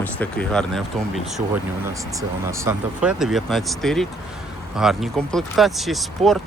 Ось такий гарний автомобіль. Сьогодні у нас це у нас Santa Fe, 19 рік. Гарні комплектації, спорт.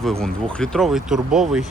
Двигун двохлітровий, турбовий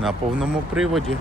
на повному приводі.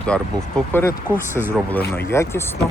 Удар був попередку, все зроблено якісно.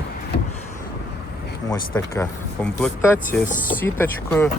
Ось така комплектація з сіточкою,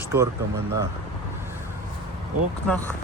шторками на окнах.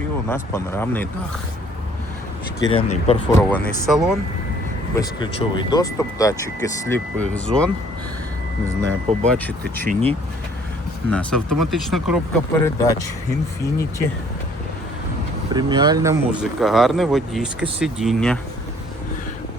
І у нас панорамний дах. Шкіряний перфорований салон, безключовий доступ, датчики сліпих зон. Не знаю, побачите чи ні. У нас автоматична коробка передач, Infinity. Преміальна музика, гарне водійське сидіння,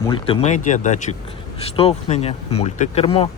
мультимедіа, датчик штовхнення, мультикермо,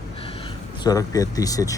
45 тисяч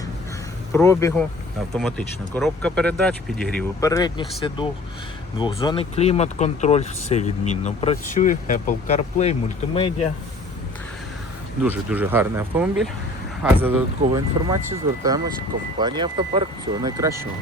пробігу, автоматична коробка передач, підігрів передніх сидух, двохзонний клімат-контроль, все відмінно працює, Apple CarPlay, мультимедіа. Дуже-дуже гарний автомобіль. А за додатковою інформацією звертаємося в компанію Автопарк. Всього найкращого.